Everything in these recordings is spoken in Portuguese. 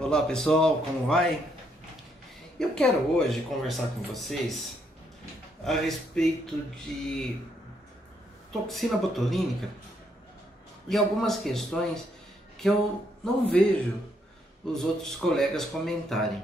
Olá pessoal, como vai? Eu quero hoje conversar com vocês a respeito de toxina botulínica e algumas questões que eu não vejo os outros colegas comentarem.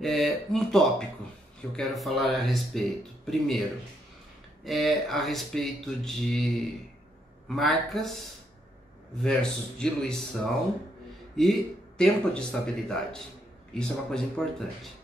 É um tópico que eu quero falar a respeito. Primeiro, é a respeito de marcas versus diluição e tempo de estabilidade. Isso é uma coisa importante.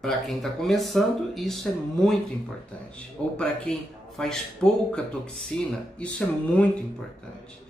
Para quem está começando, isso é muito importante. Ou para quem faz pouca toxina, isso é muito importante.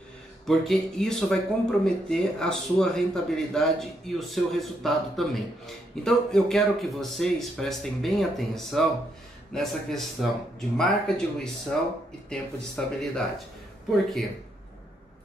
Porque isso vai comprometer a sua rentabilidade e o seu resultado também. Então eu quero que vocês prestem bem atenção nessa questão de marca, diluição e tempo de estabilidade. Por quê?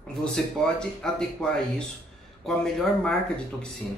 Você pode adequar isso com a melhor marca de toxina.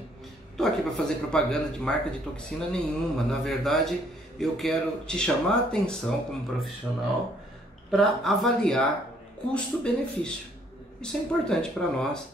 Estou aqui para fazer propaganda de marca de toxina nenhuma. Na verdade, eu quero te chamar a atenção como profissional para avaliar custo-benefício. Isso é importante para nós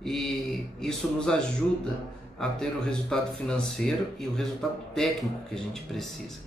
e isso nos ajuda a ter o resultado financeiro e o resultado técnico que a gente precisa.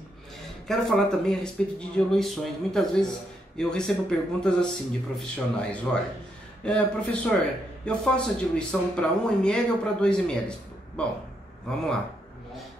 Quero falar também a respeito de diluições. Muitas vezes eu recebo perguntas assim de profissionais: olha, é, professor, eu faço a diluição para 1 ml ou para 2 ml? Bom, vamos lá.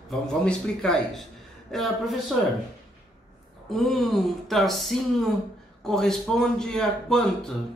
Vamos, vamos explicar isso. É, professor, um tracinho corresponde a quanto?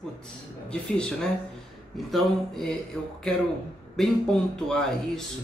Putz, difícil, né? Então, é, eu quero bem pontuar isso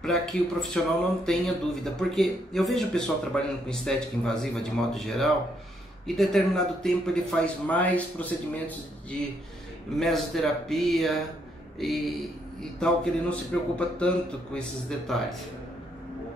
para que o profissional não tenha dúvida, porque eu vejo o pessoal trabalhando com estética invasiva de modo geral e determinado tempo ele faz mais procedimentos de mesoterapia e, e tal, que ele não se preocupa tanto com esses detalhes.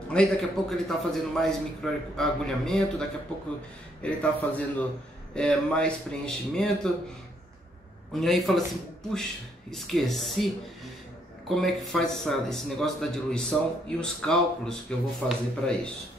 Aí daqui a pouco ele está fazendo mais microagulhamento, daqui a pouco ele está fazendo é, mais preenchimento. E aí fala assim, puxa, esqueci como é que faz essa, esse negócio da diluição e os cálculos que eu vou fazer para isso.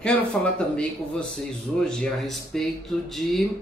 Quero falar também com vocês hoje a respeito de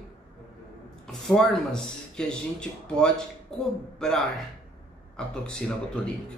formas que a gente pode cobrar a toxina botulínica.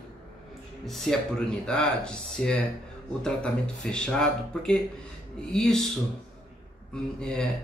Se é por unidade, se é o tratamento fechado, porque isso hum, é,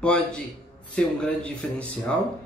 pode ser um grande diferencial,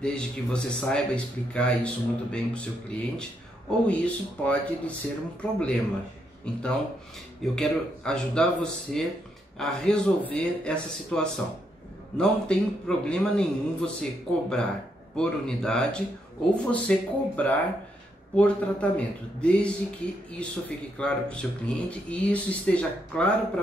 desde que você saiba explicar isso muito bem para o seu cliente, ou isso pode ser um problema. Então, eu quero ajudar você a resolver essa situação. Não tem problema nenhum você cobrar por unidade ou você cobrar por tratamento, desde que isso fique claro para o seu cliente e isso esteja claro para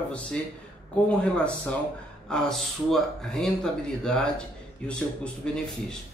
você com relação à sua rentabilidade e o seu custo-benefício.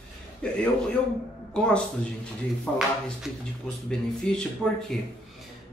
Eu, eu gosto, gente, de falar a respeito de custo-benefício porque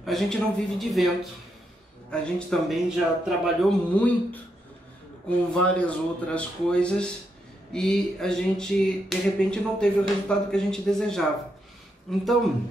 a gente não vive de vento. A gente também já trabalhou muito com várias outras coisas e a gente de repente não teve o resultado que a gente desejava. Então,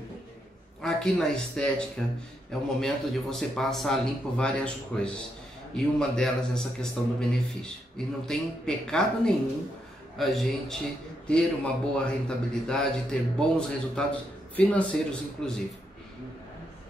aqui na estética é o momento de você passar limpo várias coisas e uma delas é essa questão do benefício. E não tem pecado nenhum a gente ter uma boa rentabilidade, ter bons resultados financeiros, inclusive.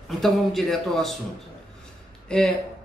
Então vamos direto ao assunto. É,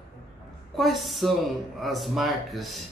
quais são as marcas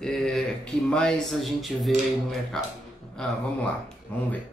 é, que mais a gente vê aí no mercado? Ah, vamos lá, vamos ver.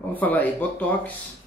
Vamos falar aí, Botox.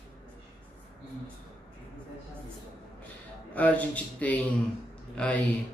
A gente tem aí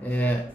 é,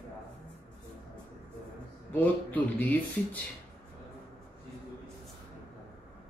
Botulift,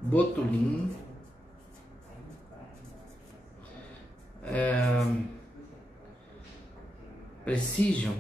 Botulin, é, Precision,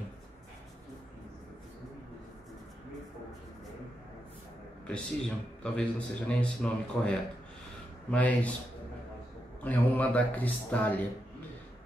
Precision, talvez não seja nem esse nome correto, mas é uma da Cristália.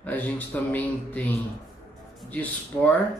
A gente também tem Dispor,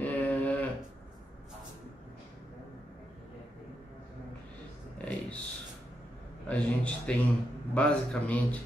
é, é isso. A gente tem basicamente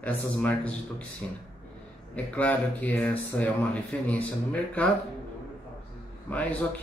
essas marcas de toxina. É claro que essa é uma referência no mercado, mas ok.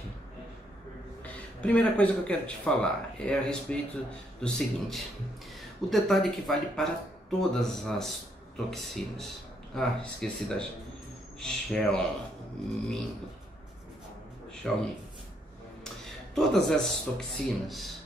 Primeira coisa que eu quero te falar é a respeito do seguinte: o detalhe que vale para todas as toxinas. Ah, esqueci da Xiaomi. Xiaomi. Todas essas toxinas,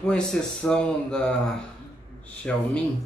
com exceção da Xiaomi,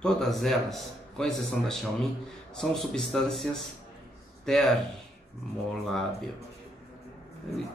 todas elas, com exceção da Xiaomi, são substâncias termolábil. O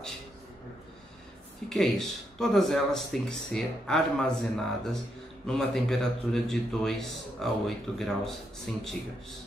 que, que é isso? Todas elas têm que ser armazenadas numa temperatura de 2 a 8 graus centígrados.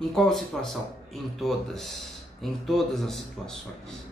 Em qual situação? Em todas. Em todas as situações.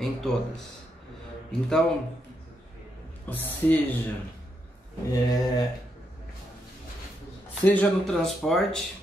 Em todas. Então, seja é, seja no transporte,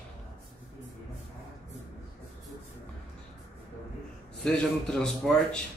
seja no transporte,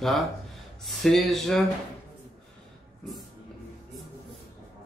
tá? Seja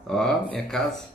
ó, minha casa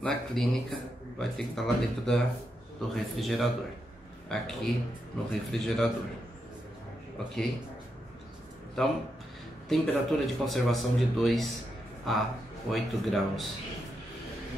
na clínica vai ter que estar tá lá dentro da, do refrigerador, aqui no refrigerador, ok? Então, temperatura de conservação de 2 a 8 graus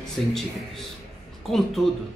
centígrados. Contudo,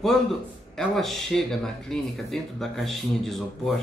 quando ela chega na clínica dentro da caixinha de isopor,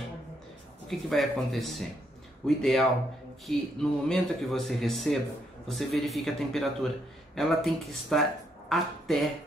o que, que vai acontecer? O ideal é que no momento que você receba, você verifique a temperatura. Ela tem que estar até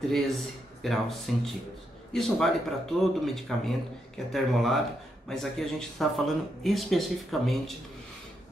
13 graus centígrados. Isso vale para todo medicamento que é termolábio, mas aqui a gente está falando especificamente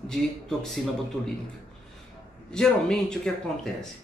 de toxina botulínica. Geralmente o que acontece?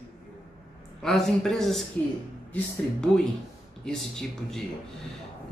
As empresas que distribuem esse tipo de,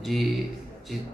de, de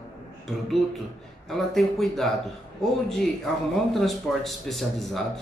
produto, ela tem o cuidado ou de arrumar um transporte especializado,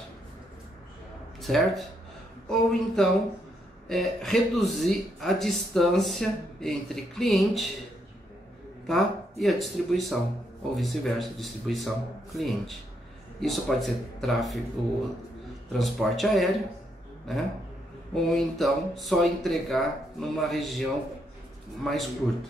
certo? Ou então é, reduzir a distância entre cliente tá? e a distribuição, ou vice-versa, distribuição cliente. Isso pode ser tráfego, transporte aéreo, né? ou então só entregar numa região mais curta.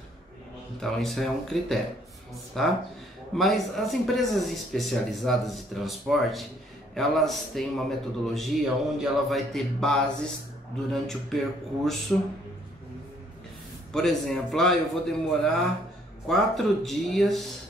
Então isso é um critério, tá? Mas as empresas especializadas de transporte, elas têm uma metodologia onde ela vai ter bases durante o percurso. Por exemplo, ah, eu vou demorar quatro dias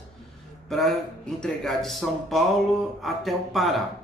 para entregar de São Paulo até o Pará,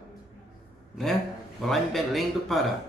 né? Lá em Belém do Pará.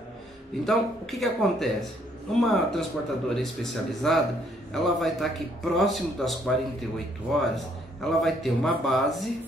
Então, o que, que acontece? Uma transportadora especializada, ela vai estar aqui próximo das 48 horas ela vai ter uma base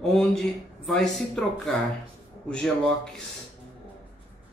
onde vai se trocar o Gelox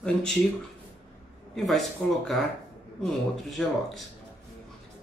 antigo e vai se colocar um outro Gelox.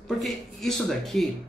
Porque isso daqui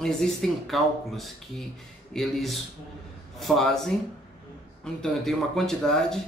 existem cálculos que eles fazem. Então eu tenho uma quantidade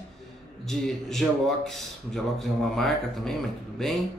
de Gelox, o Gelox é uma marca também, mas tudo bem.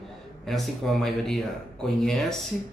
É assim como a maioria conhece.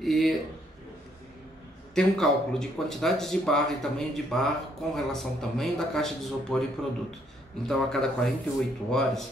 E tem um cálculo de quantidades de barra e tamanho de barra com relação ao tamanho da caixa de isopor e produto. Então, a cada 48 horas,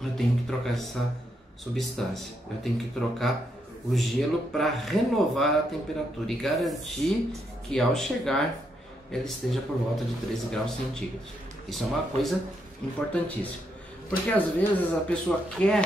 eu tenho que trocar essa substância. Eu tenho que trocar o gelo para renovar a temperatura e garantir que ao chegar ele esteja por volta de 13 graus centígrados. Isso é uma coisa importantíssima. Porque às vezes a pessoa quer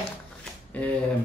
é,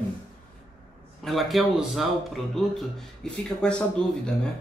ela quer usar o produto e fica com essa dúvida, né?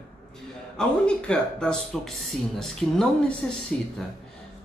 A única das toxinas que não necessita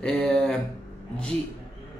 é, de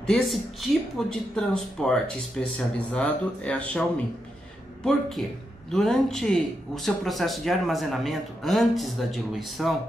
desse tipo de transporte especializado é a Xiaomi. Por quê? Durante o seu processo de armazenamento, antes da diluição,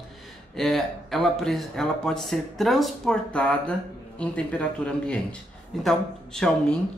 é, ela, ela pode ser transportada em temperatura ambiente. Então, Xiaomi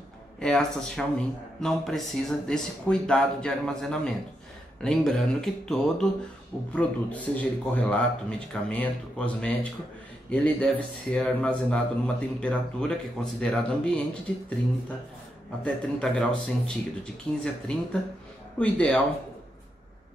essa Xiaomi não precisa desse cuidado de armazenamento. Lembrando que todo o produto, seja ele correlato, medicamento, cosmético, ele deve ser armazenado numa temperatura que é considerada ambiente de 30 até 30 graus centígrados, de 15 a 30, o ideal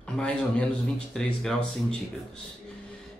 mais ou menos 23 graus centígrados.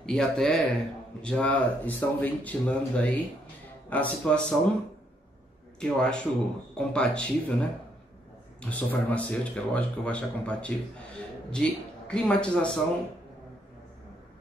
E até já estão ventilando aí a situação que eu acho compatível, né? Eu sou farmacêutico, é lógico que eu vou achar compatível. de climatização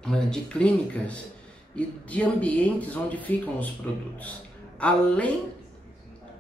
né, de clínicas e de ambientes onde ficam os produtos. Além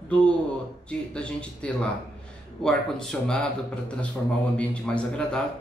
do de, da gente ter lá o ar condicionado para transformar o ambiente mais agradável,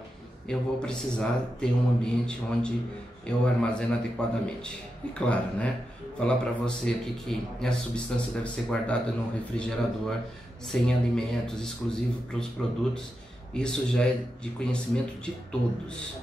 eu vou precisar ter um ambiente onde eu armazeno adequadamente. E claro, né? Falar para você aqui que essa substância deve ser guardada no refrigerador, sem alimentos, exclusivo para os produtos. Isso já é de conhecimento de todos.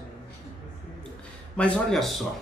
Mas olha só,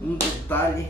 um detalhe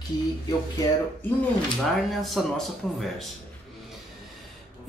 que eu quero emendar nessa nossa conversa.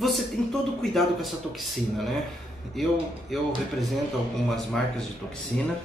Você tem todo cuidado com essa toxina, né? Eu, eu represento algumas marcas de toxina,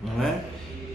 não é?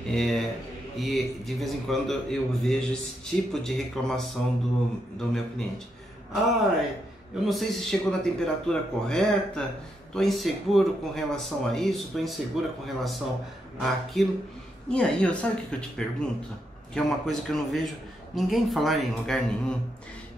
é? E de vez em quando eu vejo esse tipo de reclamação do, do meu cliente. Ah, eu não sei se chegou na temperatura correta, estou inseguro com relação a isso, estou insegura com relação a aquilo. E aí, sabe o que eu te pergunto? Que é uma coisa que eu não vejo ninguém falar em lugar nenhum.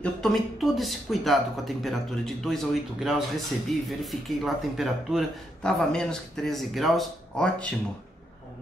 Eu tomei todo esse cuidado com a temperatura de 2 a 8 graus, recebi, verifiquei lá a temperatura, estava menos que 13 graus, ótimo,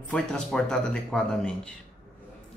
foi transportado adequadamente.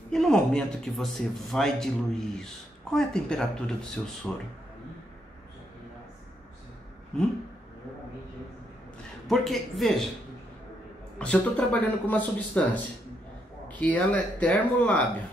E no momento que você vai diluir isso, qual é a temperatura do seu soro? Hum? Porque, veja, se eu estou trabalhando com uma substância que ela é termolábil,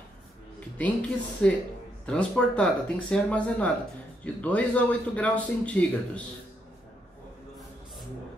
que tem que ser transportada, tem que ser armazenada de 2 a 8 graus centígrados.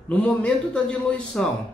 No momento da diluição,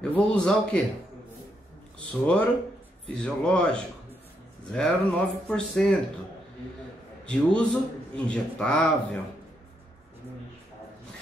eu vou usar o que? Soro fisiológico, 0,9%. De uso injetável.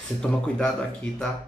Você toma cuidado aqui, tá?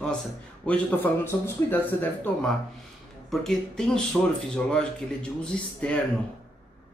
Nossa, hoje eu tô falando só dos cuidados que você deve tomar. Porque tem soro fisiológico que ele é de uso externo,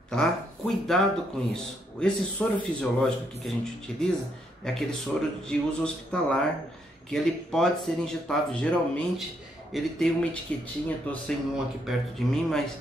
tá? Cuidado com isso. Esse soro fisiológico aqui que a gente utiliza é aquele soro de uso hospitalar, que ele pode ser injetável. Geralmente ele tem uma etiquetinha, tô sem um aqui perto de mim, mas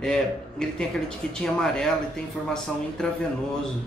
é, ele tem aquela etiquetinha amarela e tem informação intravenoso,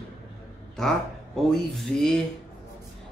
tá? Ou IV.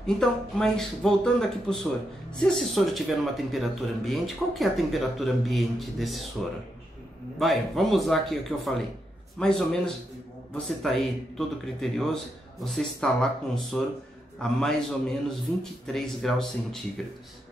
Então, mas voltando aqui para o soro, se esse soro estiver numa temperatura ambiente, qual que é a temperatura ambiente desse soro? Vai, vamos usar aqui o que eu falei. Mais ou menos, você está aí todo criterioso, você está lá com o soro a mais ou menos 23 graus centígrados.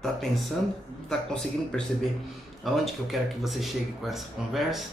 Tá pensando? Tá conseguindo perceber aonde que eu quero que você chegue com essa conversa?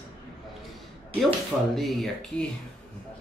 Eu falei aqui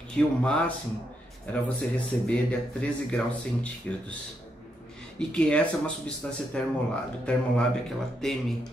que o máximo era você receber ele a 13 graus centígrados. E que essa é uma substância termolábil. Termolábil é que ela teme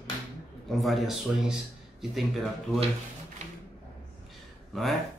com variações de temperatura, não é?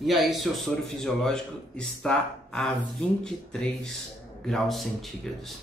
E aí seu soro fisiológico está a 23 graus centígrados.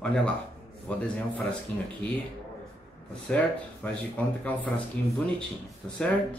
Olha lá, vou desenhar um frasquinho aqui, tá certo? Faz de conta que é um frasquinho bonitinho, tá certo?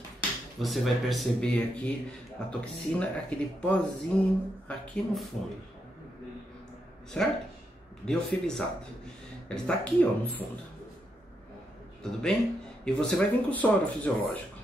Você vai perceber aqui a toxina, aquele pozinho aqui no fundo. Certo? Liofilizado. Ele está aqui, ó, no fundo. Tudo bem? E você vai vir com soro fisiológico.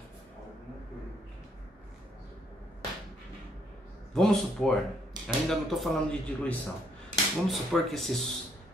Vamos supor, ainda não estou falando de diluição. Vamos supor que esse,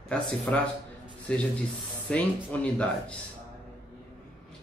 esse frasco seja de 100 unidades.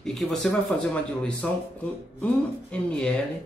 E que você vai fazer uma diluição com 1 ml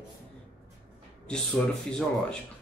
de soro fisiológico.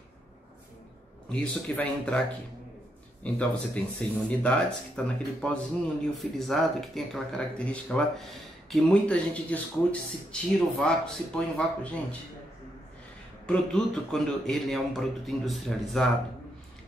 Isso que vai entrar aqui. Então você tem 100 unidades, que está naquele pozinho liofilizado, que tem aquela característica lá, que muita gente discute se tira o vácuo, se põe o vácuo. Gente, produto, quando ele é um produto industrializado,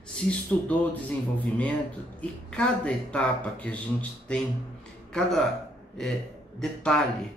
se estudou o desenvolvimento e cada etapa que a gente tem, cada é, detalhe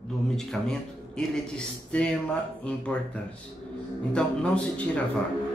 do medicamento, ele é de extrema importância. Então não se tira vácuo.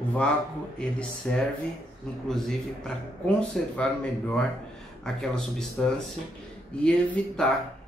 O vácuo ele serve inclusive para conservar melhor aquela substância e evitar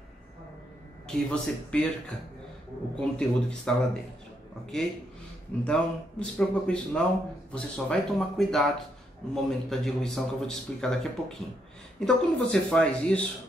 que você perca o conteúdo que está lá dentro, ok? Então não se preocupa com isso não, você só vai tomar cuidado no momento da diluição que eu vou te explicar daqui a pouquinho. Então quando você faz isso,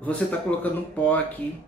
você está colocando um pó aqui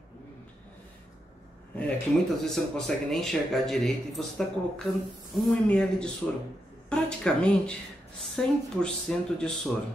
é, que muitas vezes você não consegue nem enxergar direito e você está colocando 1 ml de soro, praticamente 100% de soro,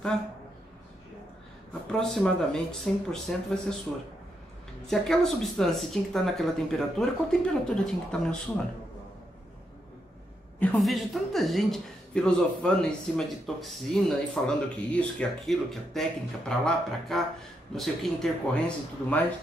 tá? Aproximadamente 100% vai ser soro. Se aquela substância tinha que estar naquela temperatura, qual temperatura tinha que estar meu soro? Eu vejo tanta gente filosofando em cima de toxina e falando que isso, que aquilo, que a técnica para lá, para cá, não sei o que, intercorrência e tudo mais.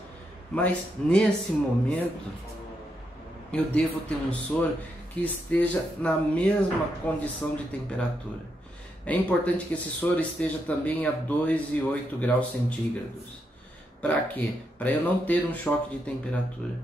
Mas nesse momento eu devo ter um soro que esteja na mesma condição de temperatura. É importante que esse soro esteja também a 2,8 graus centígrados. Para quê? Para eu não ter um choque de temperatura.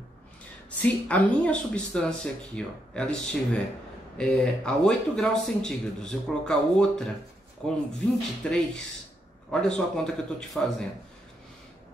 Se a minha substância aqui, ó, ela estiver é, a 8 graus centígrados, eu colocar outra com 23, olha só a conta que eu estou te fazendo.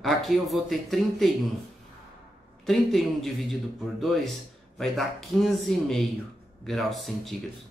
Aqui eu vou ter 31. 31 dividido por 2 vai dar 15,5 graus centígrados.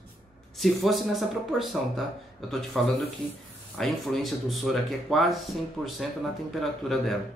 Se fosse nessa proporção, tá? Eu tô te falando que a influência do soro aqui é quase 100% na temperatura dela.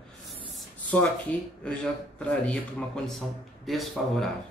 Só que eu já traria para uma condição desfavorável.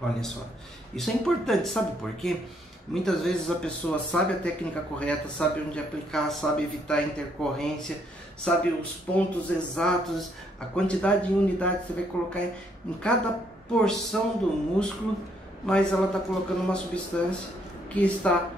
Olha só. Isso é importante, sabe por quê? Muitas vezes a pessoa sabe a técnica correta, sabe onde aplicar, sabe evitar intercorrência, sabe os pontos exatos, a quantidade de unidades que você vai colocar em cada porção do músculo, mas ela está colocando uma substância que está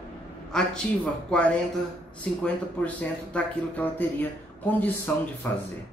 ativa 40, 50% daquilo que ela teria condição de fazer.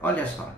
Olha só.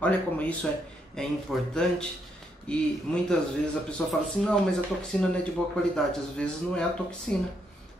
Olha como isso é, é importante e muitas vezes a pessoa fala assim: não, mas a toxina não é de boa qualidade. Às vezes não é a toxina,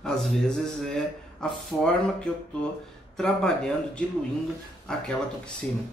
às vezes é a forma que eu estou trabalhando, diluindo aquela toxina.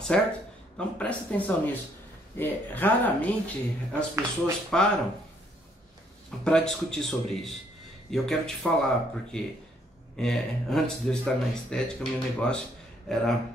Certo? Então preste atenção nisso. É, raramente as pessoas param para discutir sobre isso. E eu quero te falar, porque é, antes de eu estar na estética, meu negócio era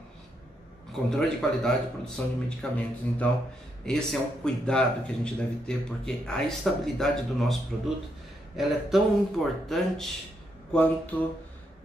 controle de qualidade e produção de medicamentos. Então, esse é um cuidado que a gente deve ter, porque a estabilidade do nosso produto ela é tão importante quanto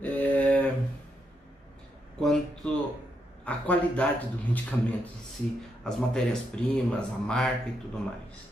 é, quanto a qualidade do medicamento em si, as matérias-primas, a marca e tudo mais.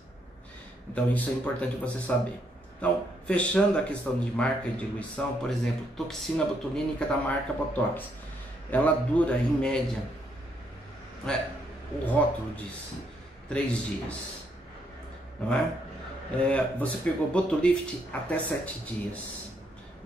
Então isso é importante você saber. Então, fechando a questão de marca e diluição, por exemplo, toxina botulínica da marca Botox, ela dura em média, é, o rótulo diz, três dias, não é? é você pegou Botolift até sete dias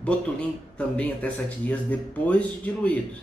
Botulin também até 7 dias depois de diluído.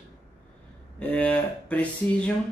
É, Precision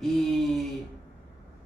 e,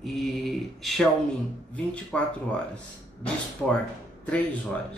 e Xiaomi 24 horas. Dispor 3 horas.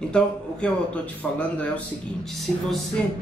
Então, o que eu estou te falando é o seguinte: se você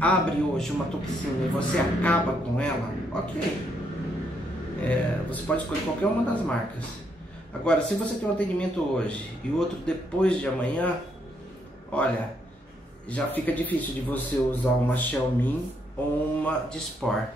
abre hoje uma toxina e você acaba com ela, ok. É, você pode escolher qualquer uma das marcas. Agora, se você tem um atendimento hoje e outro depois de amanhã, olha, já fica difícil de você usar uma Xiaomi ou uma Dispor.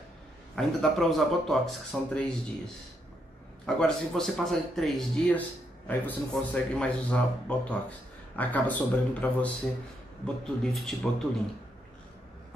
Ainda dá para usar Botox, que são três dias. Agora, se você passar de três dias, aí você não consegue mais usar Botox. Acaba sobrando para você Botulift e Botulin,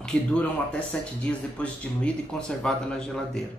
que duram até sete dias depois de diluída e conservada na geladeira.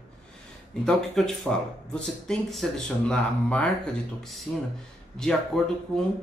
Então o que, que eu te falo? Você tem que selecionar a marca de toxina de acordo com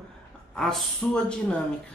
a sua dinâmica.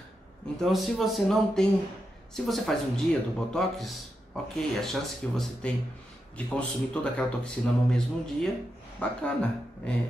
Então se você não tem, se você faz um dia do Botox, ok, a chance que você tem de consumir toda aquela toxina no mesmo dia, bacana. É,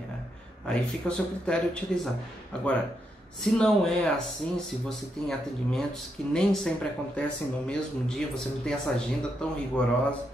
aí fica o seu critério utilizar. Agora, se não é assim, se você tem atendimentos que nem sempre acontecem no mesmo dia, você não tem essa agenda tão rigorosa,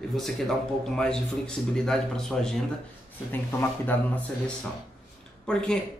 e você quer dar um pouco mais de flexibilidade para sua agenda, você tem que tomar cuidado na seleção. Porque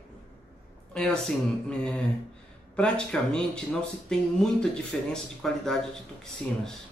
é assim, é, praticamente não se tem muita diferença de qualidade de toxinas.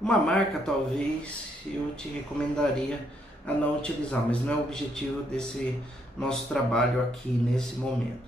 Uma marca talvez eu te recomendaria a não utilizar, mas não é o objetivo desse nosso trabalho aqui nesse momento.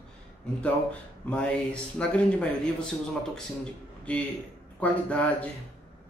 Então, mas na grande maioria você usa uma toxina de, de qualidade,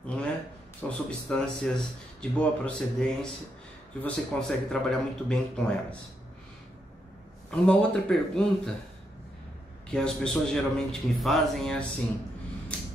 não é? São substâncias de boa procedência que você consegue trabalhar muito bem com elas. Uma outra pergunta que as pessoas geralmente me fazem é assim: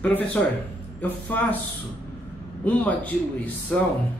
professor, eu faço uma diluição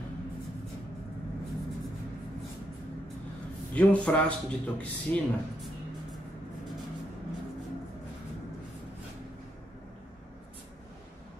de um frasco de toxina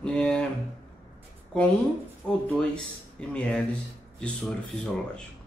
é, com um ou dois ml de soro fisiológico.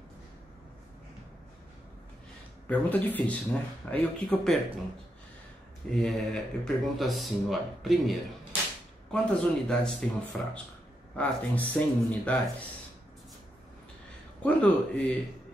Pergunta difícil, né? Aí o que, que eu pergunto? É, eu pergunto assim, olha, primeiro, quantas unidades tem um frasco? Ah, tem 100 unidades. Quando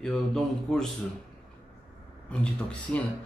eu dou um curso de toxina,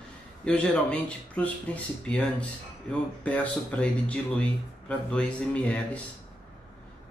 eu geralmente, para os principiantes, eu peço para ele diluir para 2 ml,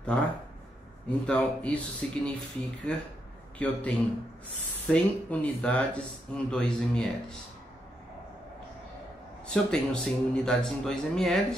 tá? Então, isso significa que eu tenho 100 unidades em 2 ml. Se eu tenho 100 unidades em 2 ml,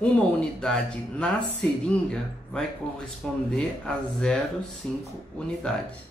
uma unidade na seringa vai corresponder a 0,5 unidades.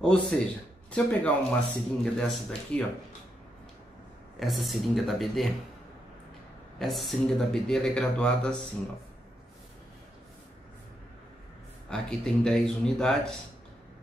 Ou seja, se eu pegar uma seringa dessa daqui, ó, essa seringa da BD, essa seringa da BD é graduada assim, ó. Aqui tem 10 unidades.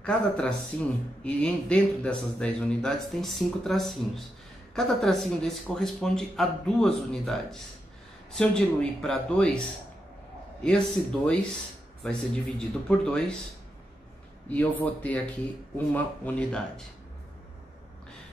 Cada tracinho, e dentro dessas 10 unidades tem 5 tracinhos. Cada tracinho desse corresponde a duas unidades. Se eu diluir para 2, esse 2 vai ser dividido por 2 e eu vou ter aqui uma unidade.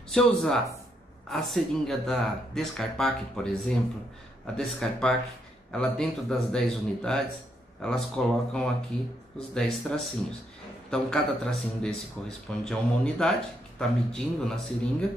Se eu usar a seringa da Descarpac, por exemplo, a Descarpac, ela dentro das 10 unidades, elas colocam aqui os 10 tracinhos. Então, cada tracinho desse corresponde a uma unidade, que está medindo na seringa.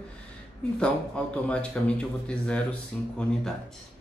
Então, automaticamente eu vou ter 0,5 unidades.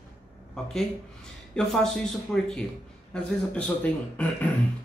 Ok? Eu faço isso porque, às vezes a pessoa tem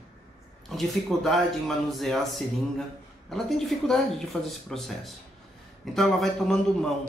dificuldade em manusear a seringa. Ela tem dificuldade de fazer esse processo. Então, ela vai tomando mão.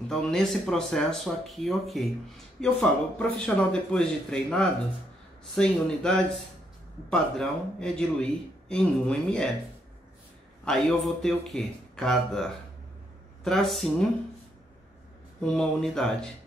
Então, nesse processo aqui, ok. E eu falo, o profissional depois de treinado, 100 unidades, o padrão é diluir em 1 ml. Aí eu vou ter o que? Cada tracinho, uma unidade.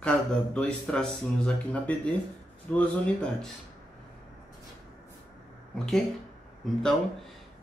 Cada dois tracinhos aqui na BD, duas unidades. Ok? Então,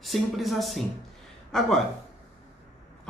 simples assim. Agora,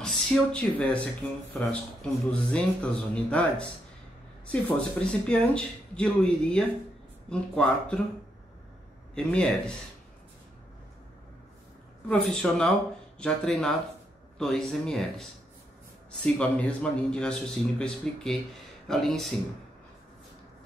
se eu tivesse aqui um frasco com 200 unidades, se fosse principiante, diluiria em 4 ml. Profissional, já treinado, 2 ml. Sigo a mesma linha de raciocínio que eu expliquei ali em cima.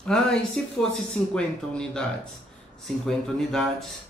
Ah, e se fosse 50 unidades? 50 unidades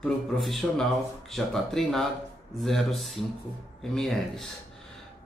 para o profissional que já está treinado, 0,5 ml.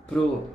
Para o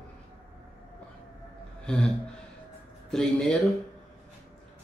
treineiro,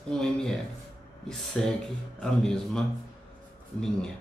1 ml. E segue a mesma linha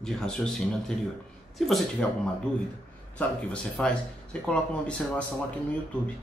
de raciocínio anterior. Se você tiver alguma dúvida, sabe o que você faz? Você coloca uma observação aqui no YouTube.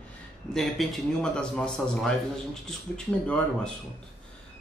De repente, em uma das nossas lives, a gente discute melhor o assunto.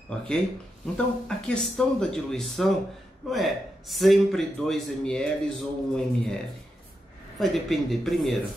Ok? Então, a questão da diluição não é sempre 2 ml ou 1 ml. Vai depender, primeiro,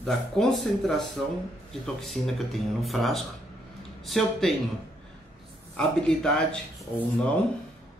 da concentração de toxina que eu tenho no frasco, se eu tenho habilidade ou não,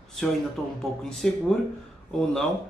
se eu ainda estou um pouco inseguro ou não,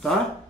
tá?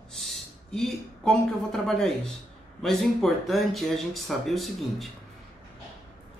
E como que eu vou trabalhar isso? Mas o importante é a gente saber o seguinte: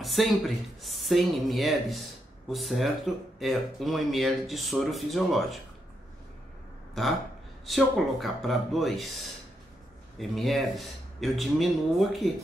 sempre 100 ml, o certo é 1 ml de soro fisiológico, tá? Se eu colocar para 2 ml, eu diminuo aqui.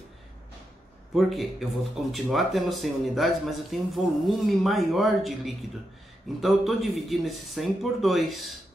Por quê? Eu vou continuar tendo 100 unidades, mas eu tenho um volume maior de líquido. Então eu estou dividindo esse 100 por 2.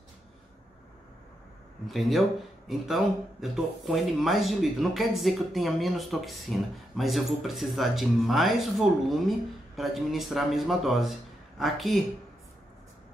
Entendeu? Então eu estou com ele mais diluído. Não quer dizer que eu tenha menos toxina, mas eu vou precisar de mais volume para administrar a mesma dose. Aqui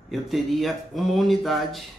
eu teria uma unidade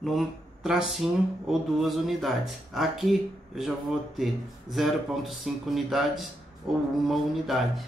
no tracinho ou duas unidades. Aqui eu já vou ter 0,5 unidades ou uma unidade.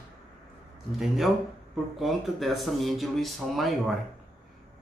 Entendeu? Por conta dessa minha diluição maior.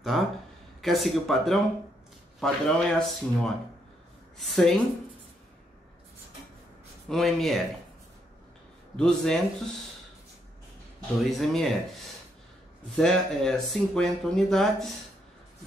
Tá? Quer seguir o padrão? O padrão é assim, olha. 100 1 ml. 200 2 ml. 50 unidades,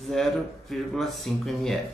0,5 ml.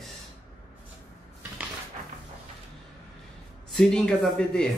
Seringa da BD.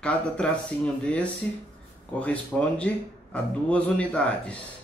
Cada tracinho desse corresponde a duas unidades.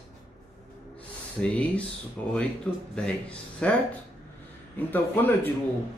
6, 8, 10, certo? Então, quando eu diluo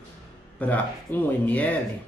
para 1 ml,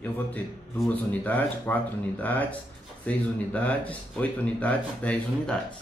eu vou ter duas unidades, 4 unidades, 6 unidades, 8 unidades, 10 unidades.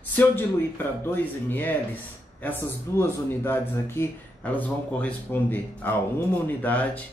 Se eu diluir para 2 ml, essas duas unidades aqui, elas vão corresponder a uma unidade,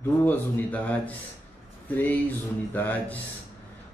duas unidades, três unidades,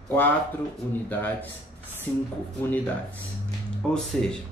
quatro unidades, cinco unidades. Ou seja,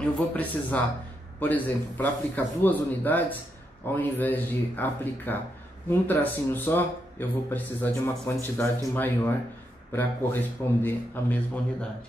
eu vou precisar, por exemplo, para aplicar duas unidades, ao invés de aplicar um tracinho só, eu vou precisar de uma quantidade maior para corresponder à mesma unidade.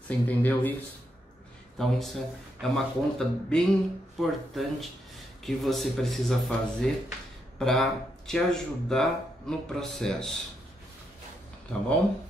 Você entendeu isso? Então isso é uma conta bem importante que você precisa fazer para te ajudar no processo. Tá bom?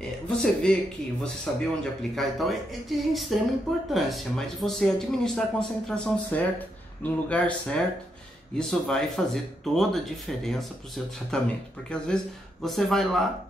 É, você vê que você saber onde aplicar e tal é, é de extrema importância, mas você administrar a concentração certa, no lugar certo, isso vai fazer toda a diferença para o seu tratamento. Porque às vezes você vai lá,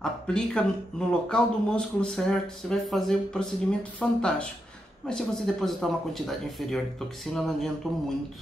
aplica no local do músculo certo, você vai fazer um procedimento fantástico. Mas se você depositar uma quantidade inferior de toxina, não adiantou muito,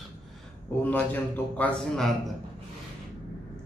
ou não adiantou quase nada.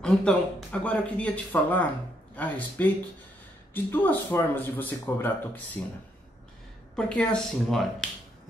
Então, agora eu queria te falar a respeito de duas formas de você cobrar toxina. Porque é assim, olha,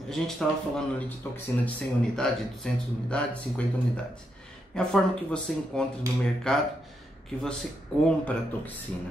a gente estava falando ali de toxina de 100 unidades, 200 unidades, 50 unidades. É a forma que você encontra no mercado que você compra toxina.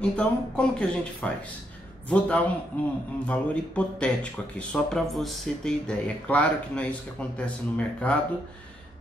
Então, como que a gente faz? Vou dar um, um, um valor hipotético aqui, só para você ter ideia. É claro que não é isso que acontece no mercado.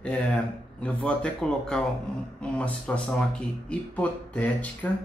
É, eu vou até colocar um, uma situação aqui hipotética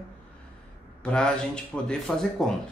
para a gente poder fazer conta.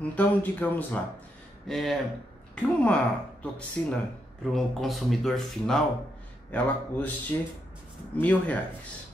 Então, digamos lá, é, que uma toxina para o consumidor final ela custe mil reais.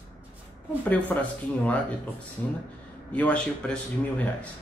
Comprei o frasquinho lá de toxina e eu achei o preço de mil reais.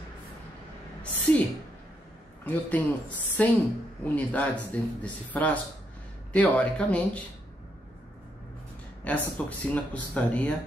Se eu tenho 100 unidades dentro desse frasco, teoricamente essa toxina custaria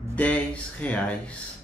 10 reais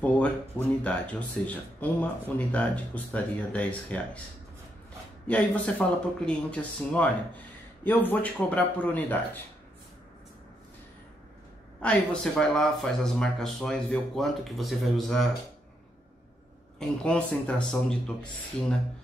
por unidade, ou seja, uma unidade custaria 10 reais. E aí você fala para o cliente assim, olha, eu vou te cobrar por unidade. Aí você vai lá, faz as marcações, vê o quanto que você vai usar em concentração de toxina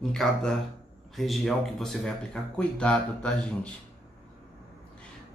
em cada região que você vai aplicar. Cuidado, tá, gente?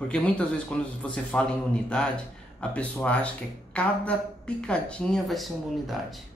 Porque muitas vezes quando você fala em unidade, a pessoa acha que cada picadinha vai ser uma unidade.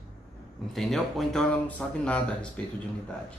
Entendeu? Ou então ela não sabe nada a respeito de unidade.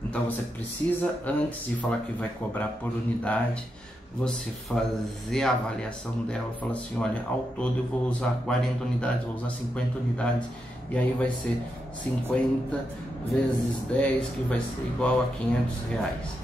Então você precisa, antes de falar que vai cobrar por unidade, você fazer a avaliação dela, falar assim, olha, ao todo eu vou usar 40 unidades, vou usar 50 unidades, e aí vai ser 50 vezes 10, que vai ser igual a 500 reais.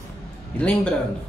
E lembrando,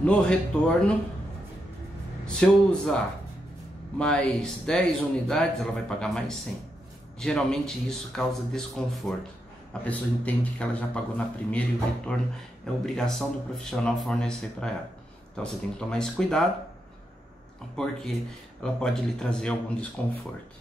no retorno, se eu usar mais 10 unidades, ela vai pagar mais 100. Geralmente isso causa desconforto. A pessoa entende que ela já pagou na primeira e o retorno é obrigação do profissional fornecer para ela. Então você tem que tomar esse cuidado, porque ela pode lhe trazer algum desconforto.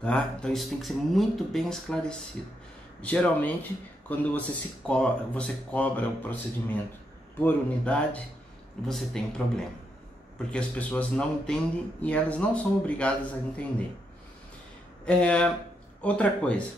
Tá? Então isso tem que ser muito bem esclarecido. Geralmente, quando você, se co você cobra o procedimento por unidade, você tem um problema. Porque as pessoas não entendem e elas não são obrigadas a entender. É, outra coisa,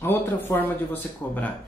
outra forma de você cobrar,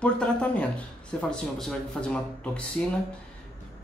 por tratamento. Você fala assim, você vai fazer uma toxina,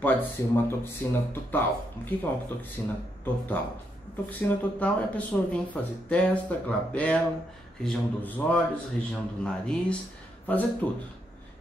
pode ser uma toxina total. O que é uma toxina total? Toxina total é a pessoa vir fazer testa, glabela, região dos olhos, região do nariz, fazer tudo.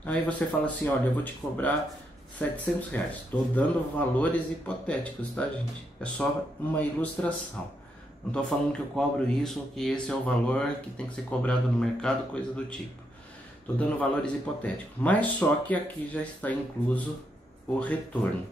Aí você fala assim, olha, eu vou te cobrar 700 reais. Estou dando valores hipotéticos, tá, gente? É só uma ilustração. Não estou falando que eu cobro isso, que esse é o valor que tem que ser cobrado no mercado, coisa do tipo. Estou dando valores hipotéticos. Mas só que aqui já está incluso o retorno.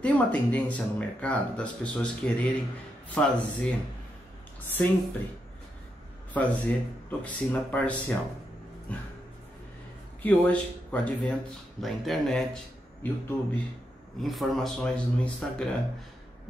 Tem uma tendência no mercado das pessoas quererem fazer sempre fazer toxina parcial. Que hoje, com o advento da internet, YouTube, informações no Instagram,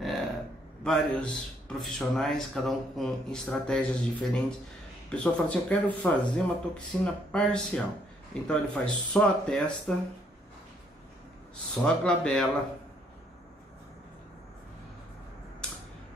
é, vários profissionais, cada um com estratégias diferentes. A pessoa fala assim: Eu quero fazer uma toxina parcial. Então ele faz só a testa, só a glabela,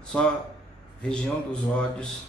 só região dos olhos,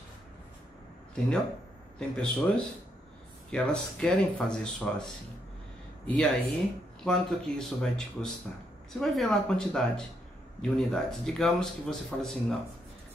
entendeu? Tem pessoas que elas querem fazer só assim. E aí, quanto que isso vai te custar? Você vai ver lá a quantidade de unidades. Digamos que você fala assim, não,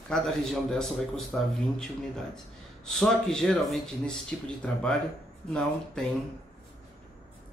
cada região dessa vai custar 20 unidades. Só que geralmente nesse tipo de trabalho não tem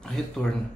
retorno.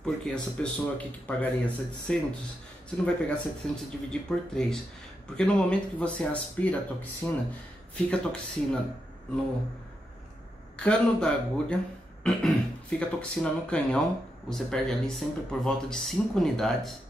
Porque essa pessoa aqui que pagaria 700, você não vai pegar 700 e dividir por 3. Porque no momento que você aspira a toxina, fica a toxina no cano da agulha, fica a toxina no canhão, você perde ali sempre por volta de 5 unidades.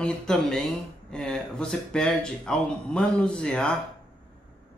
E também é, você perde ao manusear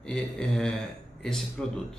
é, é, esse produto.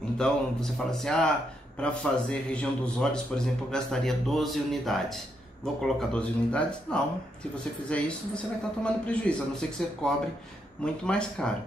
Então você fala assim: ah, para fazer região dos olhos, por exemplo, eu gastaria 12 unidades. Vou colocar 12 unidades? Não. Se você fizer isso, você vai estar tomando prejuízo, a não ser que você cobre muito mais caro.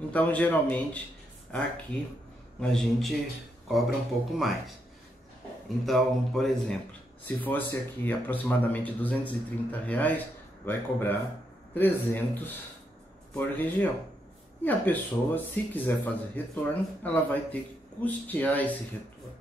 Então, geralmente, aqui a gente cobra um pouco mais. Então, por exemplo, se fosse aqui aproximadamente 230 reais, vai cobrar 300 por região. E a pessoa, se quiser fazer retorno, ela vai ter que custear esse retorno.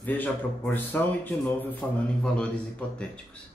Veja a proporção e de novo falando em valores hipotéticos.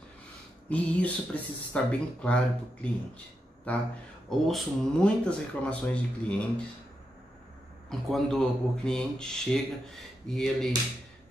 E isso precisa estar bem claro para o cliente, tá? Ouço muitas reclamações de clientes quando o cliente chega e ele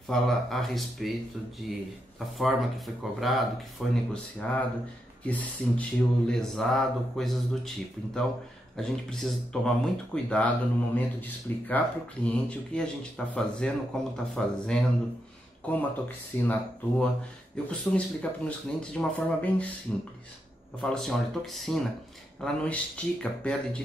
fala a respeito de da forma que foi cobrado, que foi negociado, que se sentiu lesado, coisas do tipo. Então, a gente precisa tomar muito cuidado no momento de explicar para o cliente o que a gente está fazendo, como está fazendo, como a toxina atua. Eu costumo explicar para meus clientes de uma forma bem simples. Eu falo assim, olha, toxina, ela não estica a pele de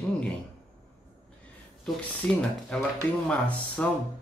ninguém. Toxina, ela tem uma ação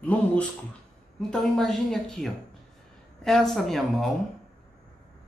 no músculo. Então imagine aqui, ó. Essa minha mão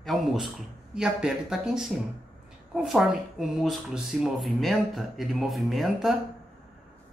é o músculo e a pele está aqui em cima. Conforme o músculo se movimenta, ele movimenta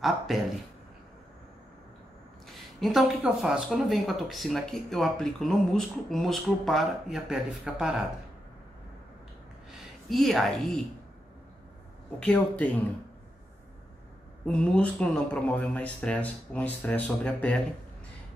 a pele. Então o que, que eu faço? Quando eu venho com a toxina aqui, eu aplico no músculo, o músculo para e a pele fica parada. E aí, o que eu tenho? O músculo não promove uma estresse, um estresse sobre a pele,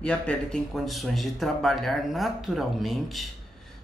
e a pele tem condições de trabalhar naturalmente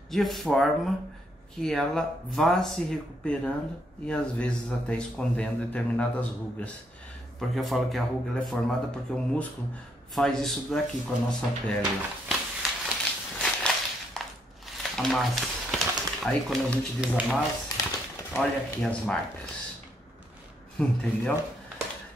de forma que ela vá se recuperando e às vezes até escondendo determinadas rugas. Porque eu falo que a ruga é formada porque o músculo faz isso daqui com a nossa pele. A massa. Aí quando a gente desamassa, olha aqui as marcas. Entendeu?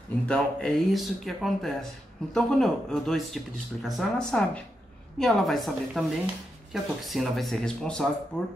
Então é isso que acontece. Então quando eu, eu dou esse tipo de explicação, ela sabe. E ela vai saber também que a toxina vai ser responsável por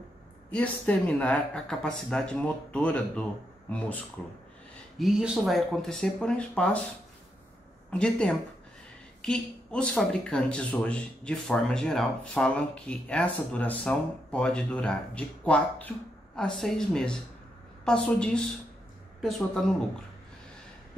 exterminar a capacidade motora do músculo. E isso vai acontecer por um espaço de tempo que os fabricantes hoje, de forma geral, falam que essa duração pode durar de 4 a 6 meses. Passou disso, a pessoa está no lucro.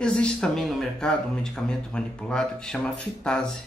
Existe também no mercado um medicamento manipulado que chama fitase,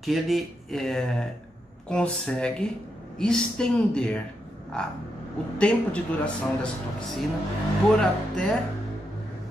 que ele é, consegue estender a, o tempo de duração dessa toxina por até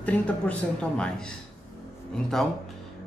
30% a mais. Então,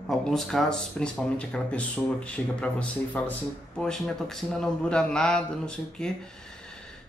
alguns casos, principalmente aquela pessoa que chega para você e fala assim: Poxa, minha toxina não dura nada, não sei o que.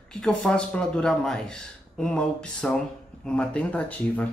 O que, que eu faço para ela durar mais? Uma opção, uma tentativa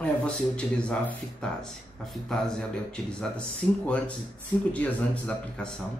é você utilizar a fitase. A fitase ela é utilizada 5 antes, cinco dias antes da aplicação.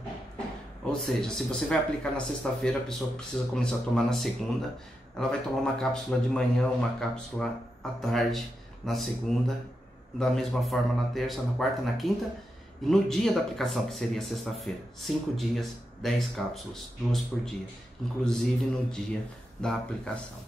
Ou seja, se você vai aplicar na sexta-feira, a pessoa precisa começar a tomar na segunda. Ela vai tomar uma cápsula de manhã, uma cápsula à tarde na segunda, da mesma forma na terça, na quarta, na quinta e no dia da aplicação, que seria sexta-feira. Cinco dias, 10 cápsulas, duas por dia, inclusive no dia da aplicação.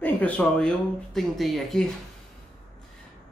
Bem, pessoal, eu tentei aqui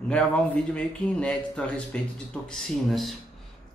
gravar um vídeo meio que inédito a respeito de toxinas.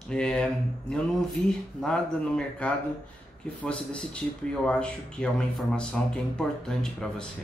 É, eu não vi nada no mercado que fosse desse tipo e eu acho que é uma informação que é importante para você.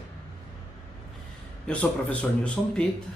Eu sou o professor Nilson Pita.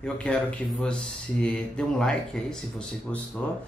Eu quero que você dê um like aí se você gostou.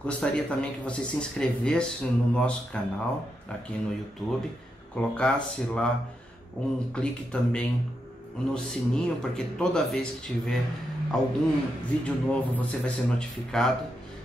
Gostaria também que você se inscrevesse no nosso canal aqui no YouTube, colocasse lá um clique também no sininho, porque toda vez que tiver algum vídeo novo você vai ser notificado.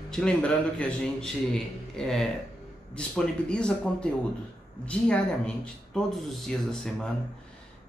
Te lembrando que a gente é, disponibiliza conteúdo diariamente, todos os dias da semana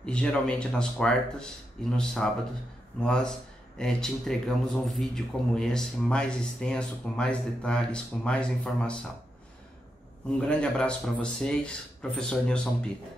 e geralmente nas quartas e no sábado nós é, te entregamos um vídeo como esse, mais extenso, com mais detalhes, com mais informação. Um grande abraço para vocês, professor Nilson Pita.